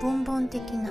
ボンボン的な。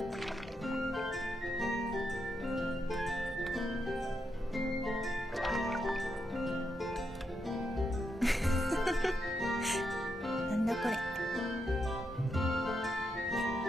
なんだこれ。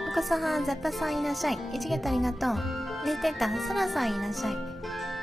お子さんザッパさんいらっしゃい。一月ありがとう。寝てたサラさんいらっしゃい。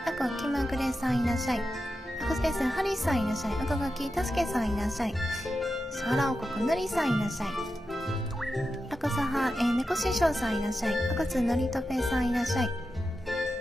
あこ気まぐれさんいらっしゃい。あこスペースハリーさんいらっしゃい。あこがきたすけさんいらっしゃい。サラおこくのりさんいらっしゃい。さは、えー、猫師匠さんいらっしゃい。あこつのりとぺさんいらっしゃい。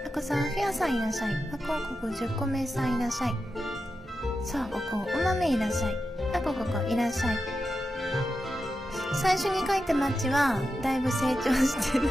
あこさんフェアさんいらっしゃい。あこここ10個目さんいらっしゃい。さあここお豆いらっしゃい。あこここいらっしゃい。最初に書いたマッチはだいぶ成長してる。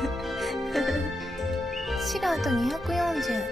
白あと240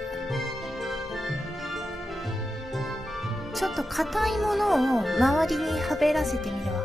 ちょっと硬いものを周りにはべらせてみるわ。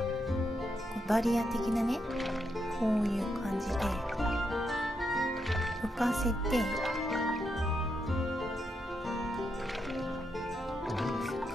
バリア的なね。こういう感じで浮かせて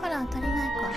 カラー足りないか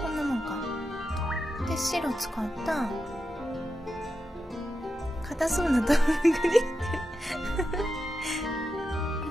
こんなもんか。で白使った硬そうな道具に。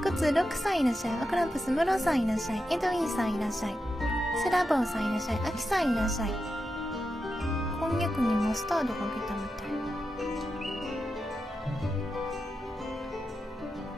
こつ6さいらっしゃいアクランプスムロさんいらっしゃいエドウィンさんいらっしゃいスラボーさんいらっしゃいアキさんいらっしゃい。マスタードかけたみたい。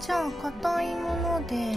じゃあ硬いものでえ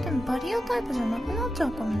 ー、でもバリアタイプじゃなくなっちゃうかもな。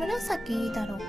紫いいだろうか。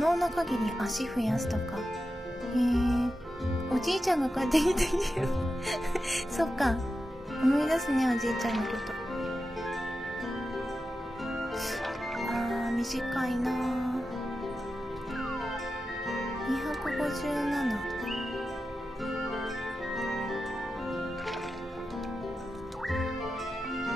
能な限り足増やすとか。へえおじいちゃんが帰ってきたけどそっか。思い出すねおじいちゃんのこと。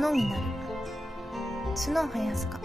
角になる。角を生やすか。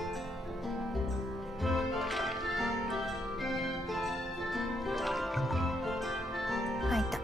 吐いた。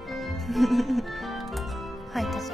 吐いたぞ。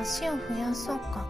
足を増やそうか。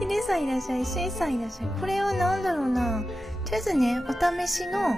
ヒデさんいらっしゃいシェイさんいらっしゃい。これは何だろうな。とりあえずねお試しの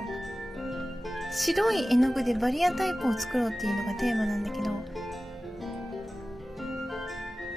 白い絵の具でバリアタイプを作ろうっていうのがテーマなんだけど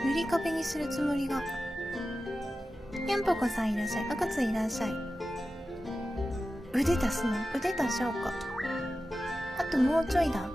塗り壁にするつもりが。にゃんぽこさんいらっしゃい。赤ついらっしゃい。腕出すの？腕出しょうか。あともうちょいだ。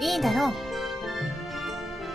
いいだろう。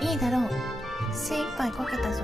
いいだろう。精一杯こけたぞ。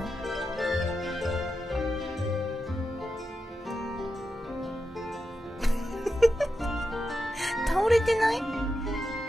倒れてない？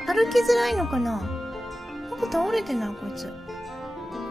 歩きづらいのかな？なんか倒れてないこいつ。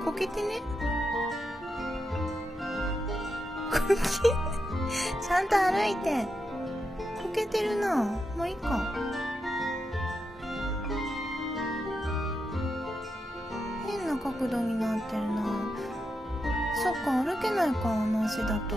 こけてね？こけ？ちゃんと歩いて。抜けてるな。もういいか。か歩けないかあの足だと。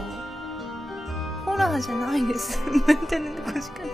ホラーじゃないです。メンテナとこしかね。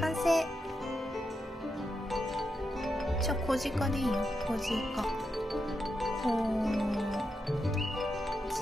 完成。じゃあ小鹿でいいよ。小鹿。こじ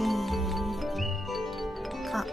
か。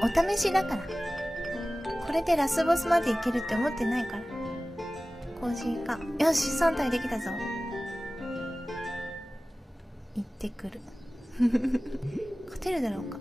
お試しだから。これでラスボスまでいけるって思ってないから。小鹿。よし3体できたぞ。ってくる。勝てるだろうか。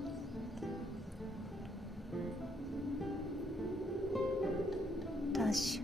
ダッシュ。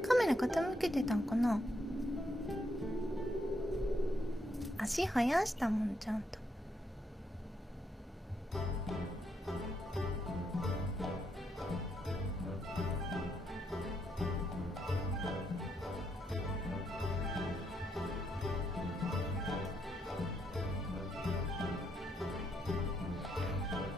カメラ傾けてたんかな。足生やしたもんちゃんと。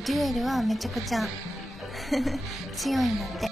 デュエルはめちゃくちゃ 強いんだって。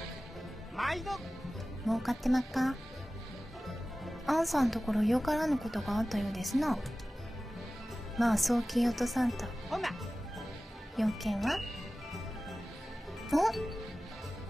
儲かってまっか？アンさんところよからぬことがあったようですな。まあそう気落とさんと要件は？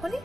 お？あれ？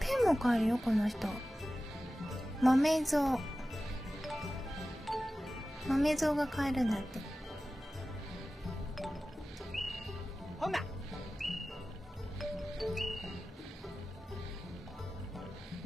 ペンも買えるよこの人。豆蔵。豆蔵が買えるんだって。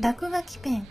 落書きペン。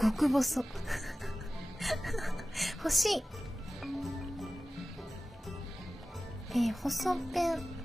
極細。欲しい。えー、細ペン。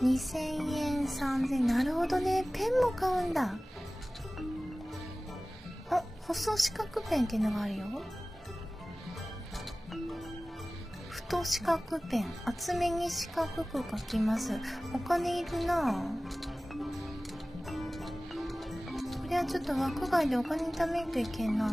2000円3000円。なるほどね。ペンも買うんだ。あ細四角ペンっていうのがあるよ。太四角ペン。厚めに四角く書きます。お金いるなぁ。これはちょっと枠外でお金貯めんといけんな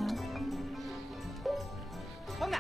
ほんな。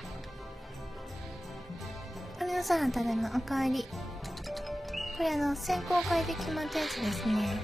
あれのさらただいまおかえり。これあの先行会で決まったやつですね。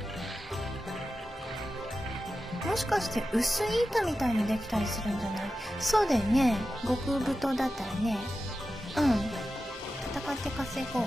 もしかして薄い板みたいにできたりするんじゃない？そうだよね。極太だったらね。うん。戦って稼ごう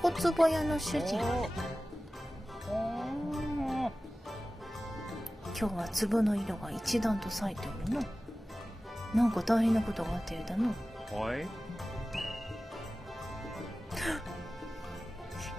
タコツボ屋の主人。今日は壺の色が一段と咲いておるの。なんか大変なことがあったようだの。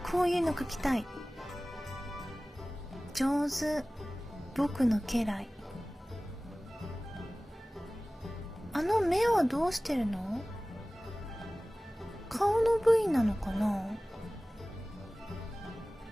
こういうの描きたい。上手。僕の家来。あの目はどうしてるの？顔の部位なのかな？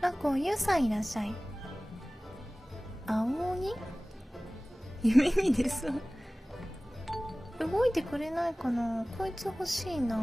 ラコユさんいらっしゃい。青鬼？夢に出そう動いてくれないかな。こいつ欲しいな。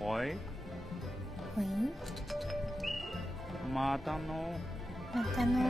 おい。おい？またの。またの？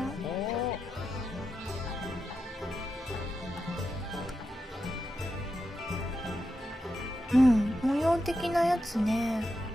うん模様的なやつね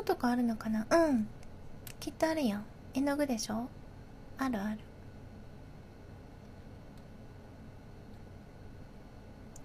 黒とかあるのかな？うん。きっとあるよ。絵の具でしょ？あるある。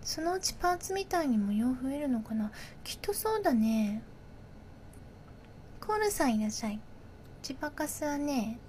そのうちパーツみたいに模様増えるのかな？きっとそうだね。コールさんいらっしゃい。チバカスはね。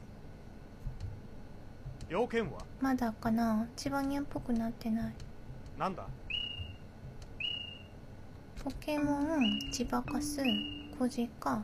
要件は？まだかな？チバニャンっぽくなってない。なんだ？ポケモンチバカスこじか。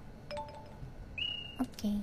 オッケー。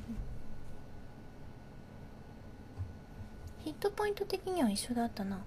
ヒットポイント的には一緒だったな。ん？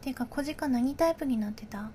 てか、小鹿何タイプになってた？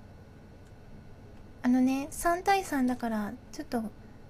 あのね、3対3だから、ちょっと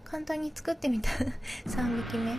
簡単に作ってみた。3匹目。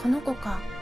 この子か。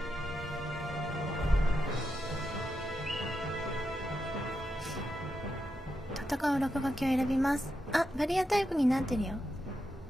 戦う落書きを選びます。あバリアタイプになってるよ。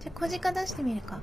じゃあ小鹿出してみるか。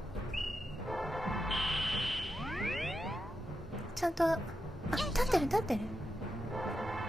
ちゃんとあ立ってる立ってる。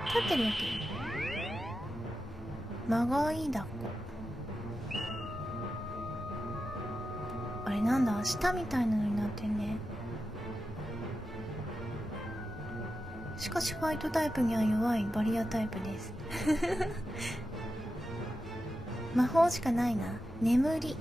立ってるよ間がいいだっこ。あれなんだ舌みたいなのになってんね。しかしファイトタイプには弱いバリアタイプです。魔法しかないな。眠り。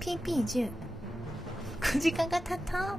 1PP10 小鹿が立た。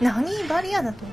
何バリアだと？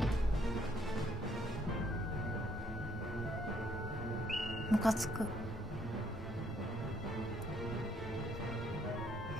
ムカつく。へ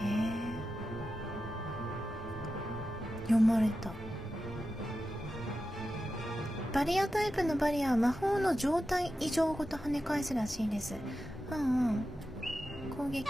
え読まれた。バリアタイプのバリアは魔法の状態異常ごと跳ね返すらしいです。うんうん。攻撃。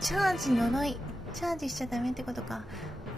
チャージ呪い。チャージしちゃダメってことか。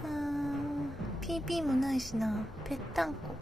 うーん。PP もないしな。ぺったんこ。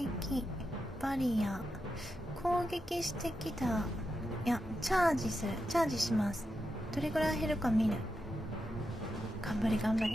撃バリア攻撃してきたいやチャージする。チャージします。どれぐらい減るか見る。頑張れ頑張れ。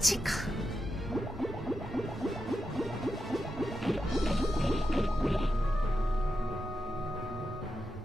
8か。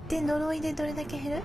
で呪いでどれだけ減る？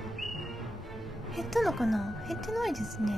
減ったのかな？減ってないですね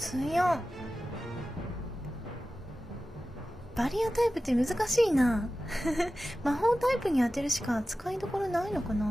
強バリアタイプって難しいな。魔法タイプに当てるしか使いどころないのかな。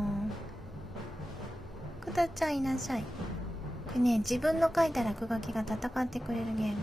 くだちゃんいらっしゃい。これね自分の書いた落書きが戦ってくれるゲーム。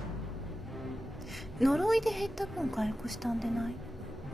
呪いで減った分回復したんでない。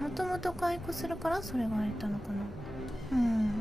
もともと回復するからそれが減ったのかな。うん。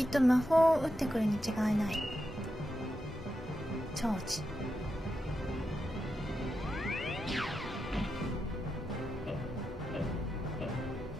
きっと魔法を打ってくるに違いない。チャージ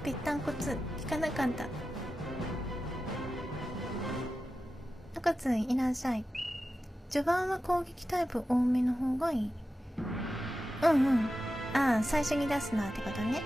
ぺったんこつ。聞かなかった。赤つんいらっしゃい。序盤は攻撃タイプ多めの方がいい。うんうん。ああ最初に出すなってことね。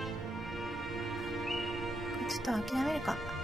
ちょっと諦めるか。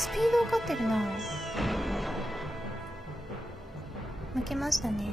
スピード分かってるな。負けましたね。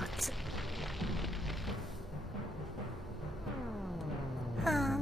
熱っ。はあ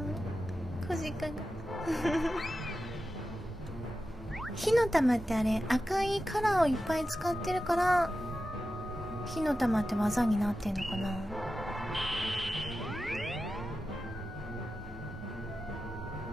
小鹿が。火の玉ってあれ赤いカラーをいっぱい使ってるから火の玉って技になってんのかな。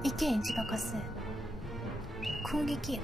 いけ自爆す攻撃。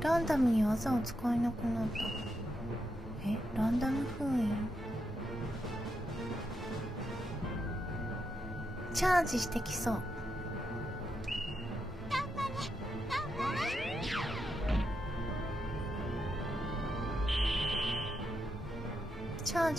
ランダムに技を使えなくなった。えランダム封印？チャージしてきそう。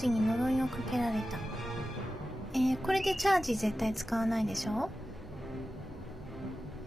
チに呪いをかけられた。えー、これでチャージ絶対使わないでしょ？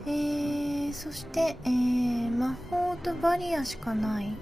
えー、そして、えー、魔法とバリアしかない。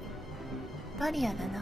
バリアだな。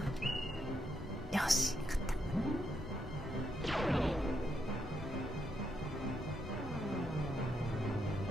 よし勝った。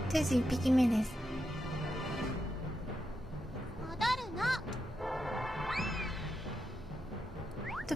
とりあえず1匹目です。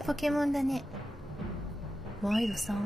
ポケモンだね。ワイドさん。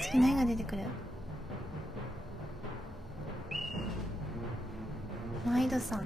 次何が出てくる？毎度さん。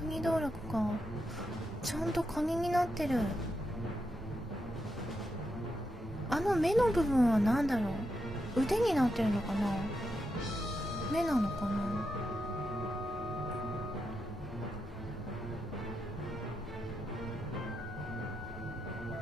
鍵登録か。ちゃんと鍵になってる。あの目の部分は何だろう？腕になってるのかな？目なのかな？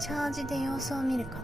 チャージで様子を見るか。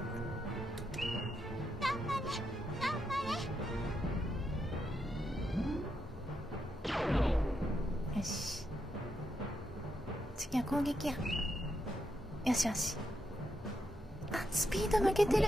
頑張れ頑張れよし。次は攻撃や。よしよし。あスピード負けてる。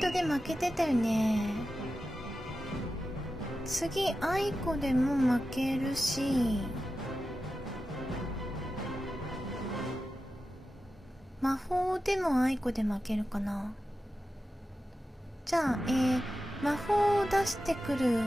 スピードで負けてたよね。次アイコでも負けるし。魔法でもアイコで負けるかな。じゃあえー、魔法を出してくる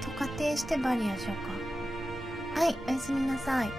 と仮定してバリアしようか。はいおやすみなさい。よ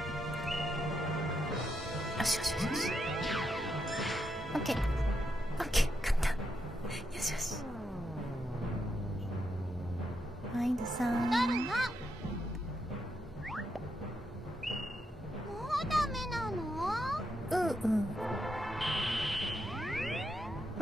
しよしよしよし。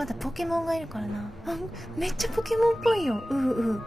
まだポケモンがいるからな。あめっちゃポケモンっぽいよ。ううう。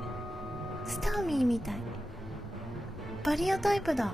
スターミーみたい。バリアタイプだ。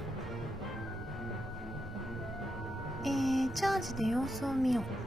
えー、チャージで様子を見よう。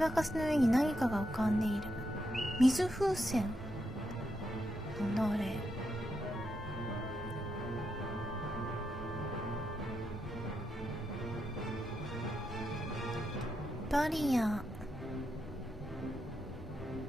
千葉かすの上に何かが浮かんでいる。水風船。なんだあれ。バリア。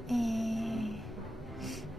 えー、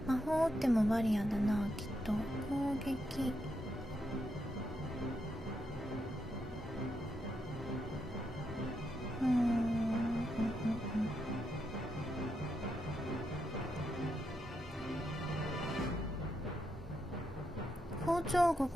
魔法ってもバリアだなきっと。攻撃。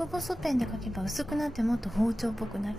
丁を極細ペンで書けば薄くなってもっと包丁っぽくなる。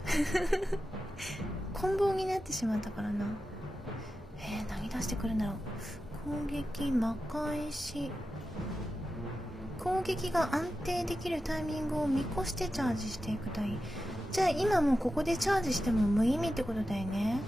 棍棒になってしまったからな。えー、何出してくるんだろう。攻撃魔返し攻撃が安定できるタイミングを見越してチャージしていくといい。じゃあ今もうここでチャージしても無意味ってことだよね。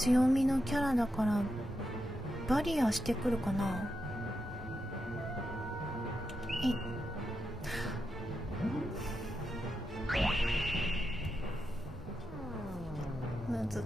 強みのキャラだからバリアしてくるかな？えっ。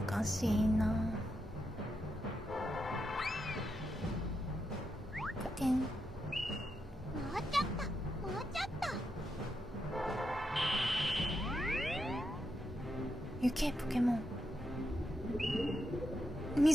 難しいな。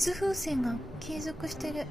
水風船が継続してる。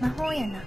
魔法やな。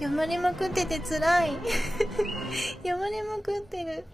読まれまくっててつらい。読まれまくってる。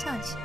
チャージ。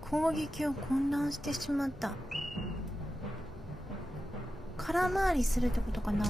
攻撃を混乱してしまった。空回りするってことかな？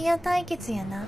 リア対決やな。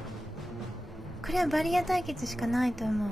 これはバリア対決しかないと思う。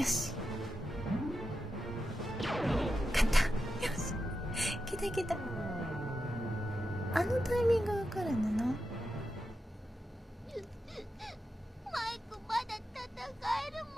よし。勝った。よし。来た来た。あのタイミングわかるんだな。マイクまだ戦えるも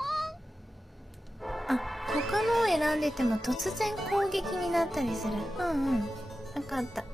ん。あ他のを選んでても突然攻撃になったりする。うんうん。分かった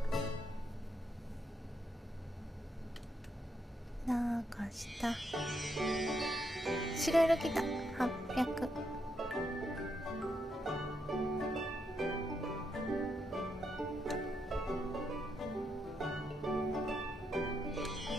なんかした。白色来た。800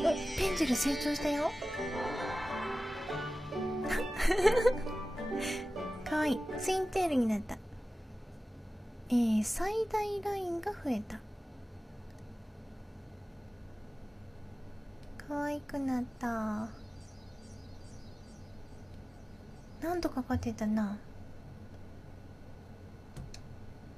おペンジル成長したよ。かわいい。ツインテールになった。えー、最大ラインが増えた。可愛くなった。何度かかってたな。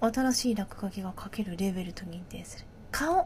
新しい落書きが書けるレベルと認定する。顔。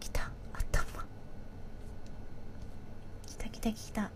きた。頭。きたきたきた。ん？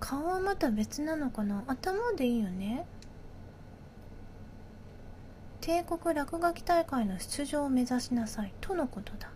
顔はまた別なのかな？頭でいいよね？帝国落書き大会の出場を目指しなさいとのことだ。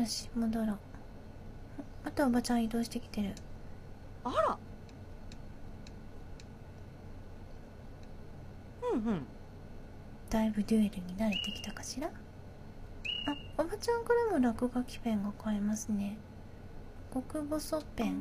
よし戻ろう。またおばちゃん移動してきてる。あら。うんうん。だいぶデュエルに慣れてきたかしら？あおばちゃんからも落書きペンが買えますね。極細ペン。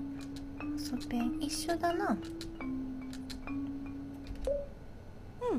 細ペン。一緒だな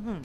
うん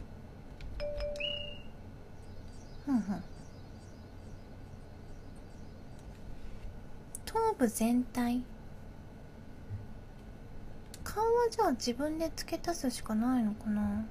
ふんふん。頭部全体。顔はじゃあ自分で付け足すしかないのかな？な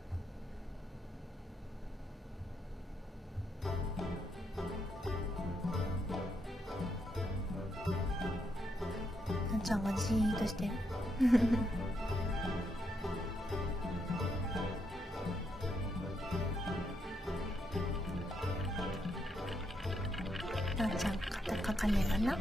ちゃんがじーっとしてる。肩かな。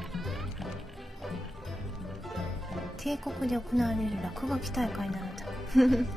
帝国で行われる落書き大会なのだ。うん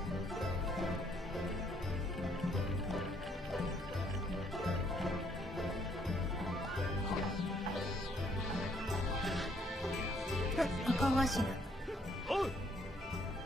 赤頭。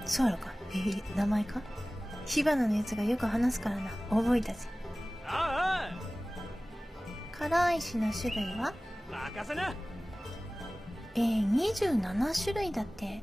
そうやろか。えー、名前か？火花のやつがよく話すからな。覚えたぜ。あ辛い石の種類は？あ任せな。えー、27種類だって。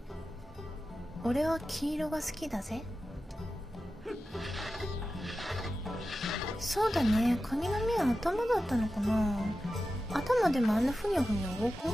俺は黄色が好きだぜ。そうだね。髪の目は頭だったのかな。頭でもあんなふにゃふにゃ動く？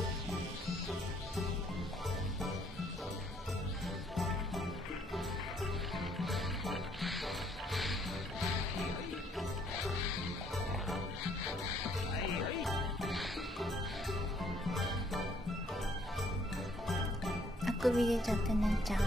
び出ちゃってなっちゃう。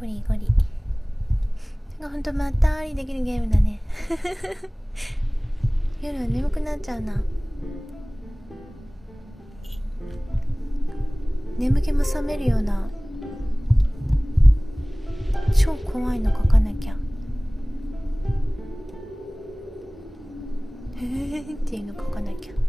ゴリゴリ。なんかほんとまったりできるゲームだね。夜は眠くなっちゃうな。眠気も覚めるような。超怖いの書かなきゃ。へーっていうの書かなきゃ。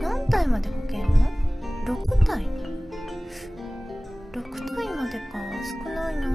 何体まで書けるの ?6 体。6体までか。少ないな。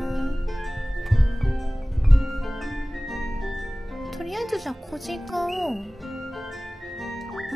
とりあえずじゃあ小鹿を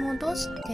戻して。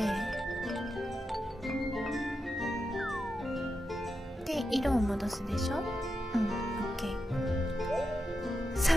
で色を戻すでしょ？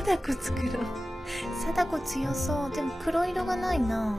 貞子作ろう。貞子強そう。でも黒色がないな。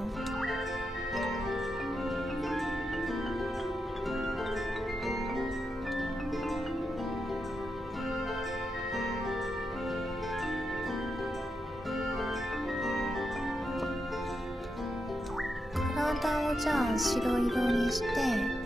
体をじゃあ白色にして。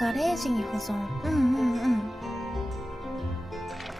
作ってガレージに保存。うんうんうん。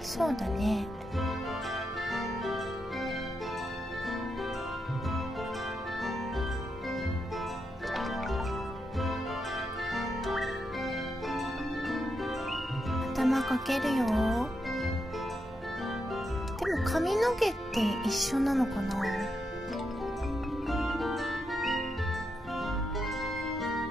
そうだね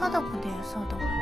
貞子だよ貞子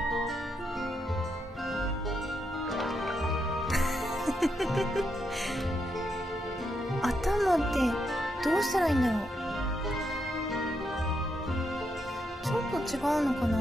頭ってどうしたらいいんだろう。ちょっと違うのかな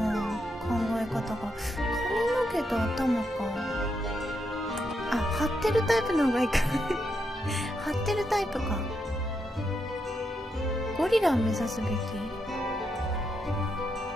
考え方が。髪の毛と頭か。あ張ってるタイプの方がいいか。張ってるタイプか。ゴリラを目指すべき。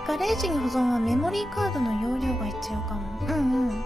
ガレージに保存はメモリーカードの容量が必要かも。うんうん。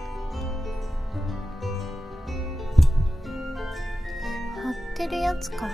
貼ってるやつか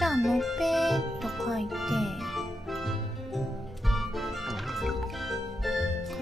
じゃあのっぺーっと書いて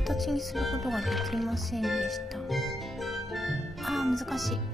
形にすることができませんでした。あー難しい。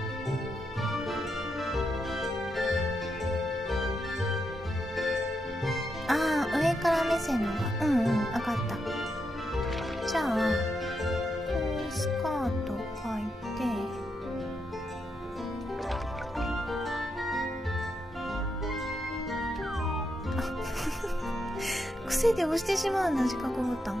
しまうんだ四角ボタン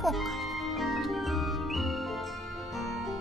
こう。か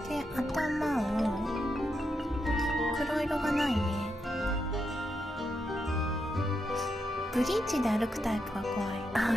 で頭を黒色がないね。ブリーチで歩くタイプが怖い。あ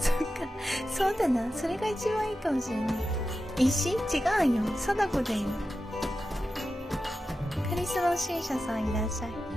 そっか そうだな。それが一番いいかもしれない。石？違うよ。貞子だよ。カリスマ新社さんいらっしゃい。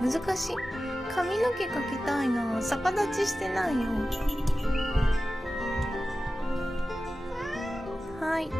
難しい。髪の毛かけたいな。逆立ちしてないよ。はい。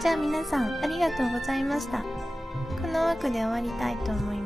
じゃあ皆さんありがとうございました。この枠で終わりたいと思います。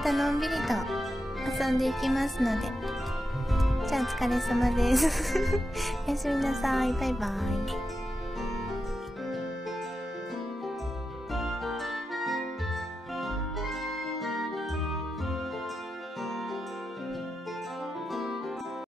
たのんびりと遊んでいきますので。じゃあお疲れ様です。おやすみなさい。バイバイ。